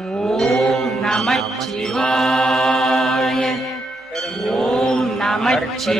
ஓம் நமச்சிவாய. ஓம் நமச்சிவாய.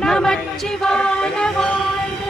நமச்சிவாய வாழ்க.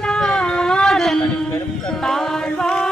நாதன் அருட்பெரும்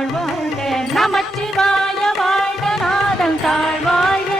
நீங்காதான் தாழ்வாழ்க நமச்சிவாய வாழ்க நாதன் தாழ்வாழ்க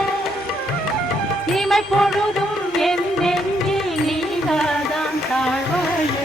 இமை பொழுதும் என் நெஞ்சில் நீங்காதான் தாழ்வாழ்க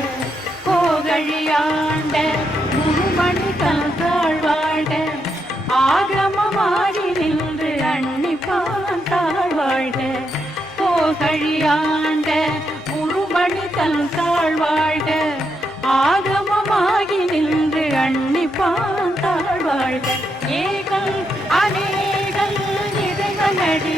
கோகழியாண்ட முழுமணி தான்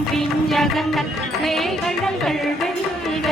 பிறப்பருக்கும் விஞ்ஞகங்கள் வேகடல்கள் வெல்க.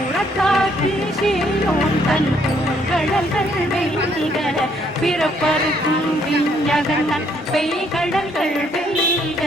உறக்காற்று சீரோன் தன் பூங்கடல்கள் வெல்க. பிறப்பருக்கும் விஞ்ஞகங்கள் பெய்கடல்கள் வெல்க.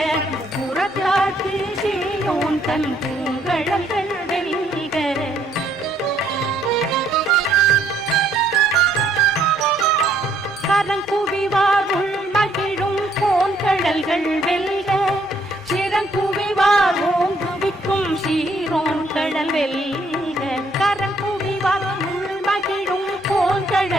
உறக்காற்று சீரோன் தன் பூங்கடல்கள்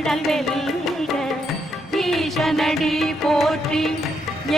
கடல் வெல்க ஈசனடி போற்றி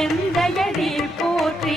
எந்தையடி போற்றி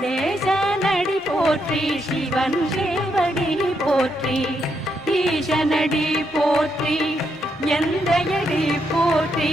தேசனடி போற்றி சிவன் சேவடி போற்றி ஈசனடி போற்றி எந்தையடி போற்றி.